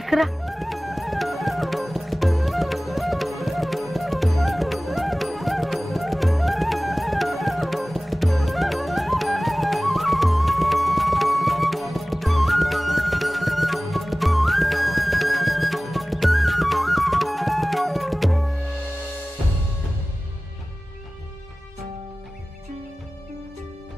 लेकरा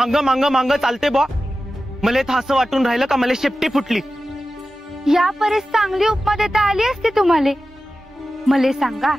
मांग मांग मांग चालते बा मला इथं असं वाटून राहिलं का मला शेपटी फुटली. या परीस चांगली उपमा देता आली असती तुम्हाला. मले सांगा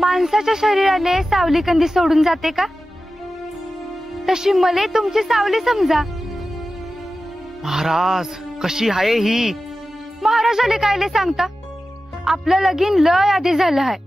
माणसाच्या शरीराने सावली कंदी सोडून जाते का? तशी मले तुमची सावली समजा. महाराज कशी आहे ही? महाराजाले कायले सांगता? आपलं लगीन लय आधी झालं आहे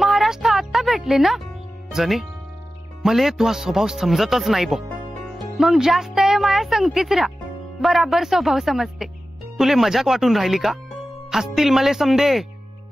महाराज तर आता भेटले ना? जने मला तुझा स्वभाव समजतच नाही बो मग जास्त आहे माया संगतीच राहा. बराबर स्वभाव समजते. तुले मजाक वाटून राहिली का? हसतील मले समदे.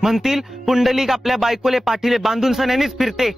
म्हणतील पुंडलिक आपल्या बायकोले पाठीले बांधून सण्यानीच फिरते.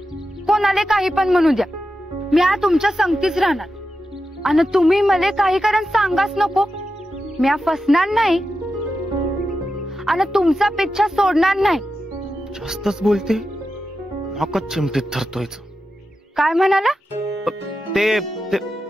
कोणाले काही पण म्हणू द्या. मी आ तुमच्या संगतीच राहणार. आणि तुम्ही मले काही कारण सांगाच नको. मी आ फसणार नाही. आणि तुमचा पिच्छा सोडणार नाही. जास्तच बोलते. नाकच चिमटीत धरतोय काय म्हणाला? ते ते-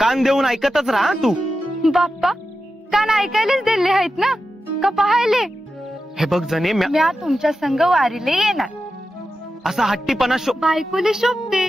कान देऊन ऐकतच राहा तू. बाप्पा कान ऐकायलाच दिले आहेत ना? का पाहायले? हे बघ जने म्या- तुमच्या संग वारीले येणार. असा हट्टीपणा शो बायकोले शोभते.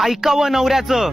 ऐकावं नवऱ्याचं.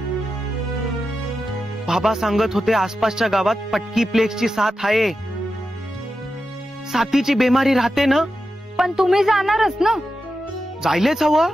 बाबा सांगत होते आसपासच्या गावात पटकी प्लेक्सची साथ आहे साथीची बेमारी राहते ना? पण तुम्ही जाणारच ना? जायलेच हवं?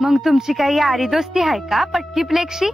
मग तुमची काही यारी दोस्ती आहे का पटकी प्लेक्षी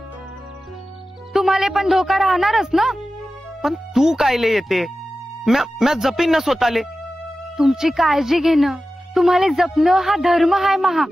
तुम्हाला पण धोका राहणारच ना? पण तू कायले येते? म्या म्या जपीन ना स्वतःले. तुमची काळजी घेणं तुम्हाला जपणं हा धर्म आहे महा.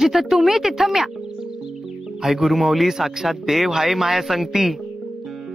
जिथं तुम्ही तिथं म्या. हाय गुरुमाऊली साक्षात देव हाय माया संगती.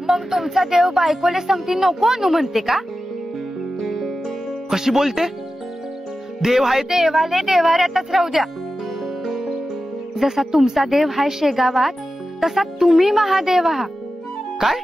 मग तुमचा देव बायकोले संगती नको अनु म्हणते का? कशी बोलते? देव हाय देवाले देवाऱ्यातच राहू द्या. जसा तुमचा देव हाय शेगावात तसा तुम्ही महादेव आहात काय?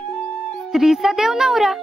स्त्रीचा देव नवरा.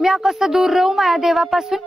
म्या कसं दूर राहू माया देवापासून?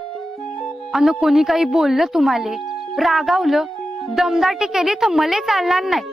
अन कोणी काही बोललं तुम्हाला? रागावलं? दमदाटी केली तर मले चालणार नाही.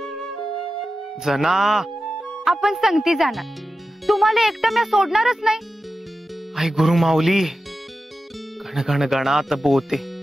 जना. आपण संगती जाणार. तुम्हाला एकटं म्या सोडणारच नाही. हाय गुरुमाऊली गण गण गणात बोते.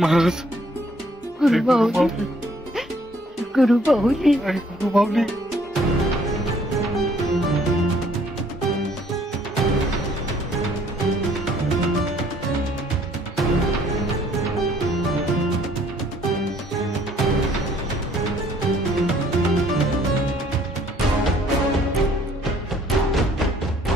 महाराज। गुरु बाहुली। गुरु बाहुली। गुरु बाहुली।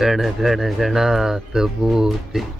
गण गण गणात भूते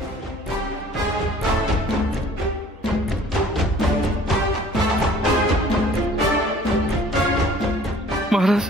महाराज.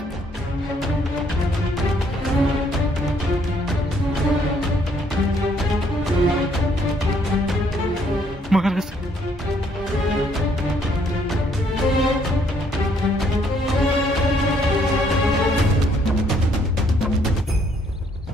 महाराज.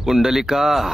पुंडलिका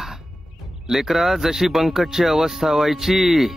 लेकरा जशी बंकटची अवस्था व्हायची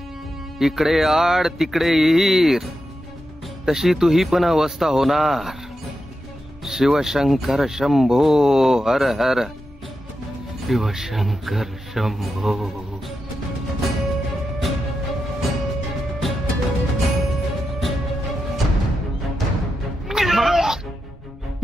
इकडे आड तिकडे ईर तशी तुही पण अवस्था होणार. शिवशंकर शंभो हर हर। शिवशंकर शंभो।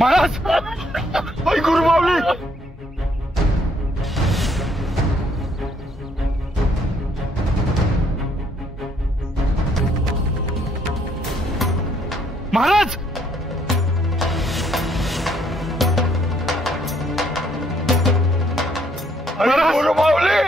महाराज! गुरु माऊली महाराज! माऊली?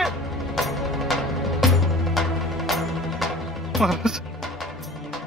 महाराज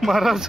महाराज.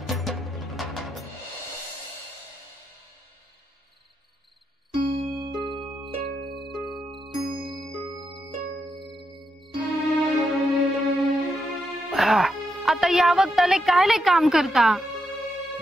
आता या वक्ताला काय लय काम करता?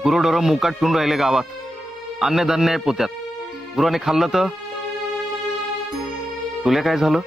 गुरुढोरं मुकाट पिऊन राहिले गावात. अन्नधान्य आहे पोत्यात. गुरुने खाल्लं तर? तुला काय झालं?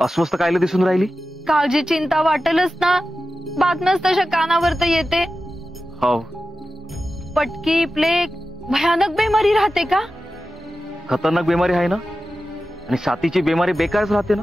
अस्वस्थ कायला दिसून राहिली? काळजी चिंता वाटेलच ना. बातम्याच तशा कानावर तर येते. हो. पटकी प्लेग भयानक बेमारी राहते का? खतरनाक बिमारी आहे ना? आणि साथीची बिमारी बेकारच राहते ना?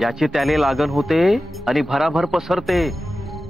याची त्याने लागण होते आणि भराभर पसरते.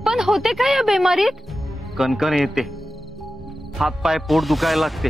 पण होते का या बेमारीत? कणकण येते. हात पाय पोट दुखायला लागते.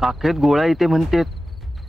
काखेत गोळ्या येते म्हणते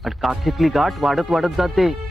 आणि काखेतली गाठ वाढत वाढत जाते.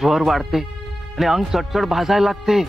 ज्वर वाढते आणि अंग चटचट भाजायला लागते.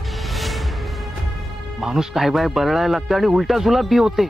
माणूस काय बाय बरळायला लागते आणि उलट्या जुलाब बी होते.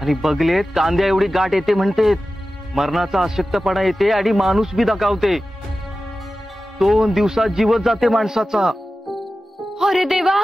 आणि बगलेत कांद्या एवढी गाठ येते म्हणते मरणाचा अशक्तपणा येते आणि माणूस बी दगावते. दोन दिवसात जीवत जाते माणसाचा. अरे देवा!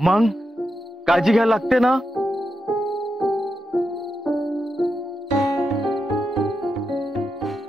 मग? काळजी घ्यायला लागते ना?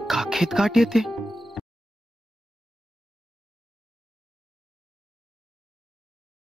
काखेत गाठ येते.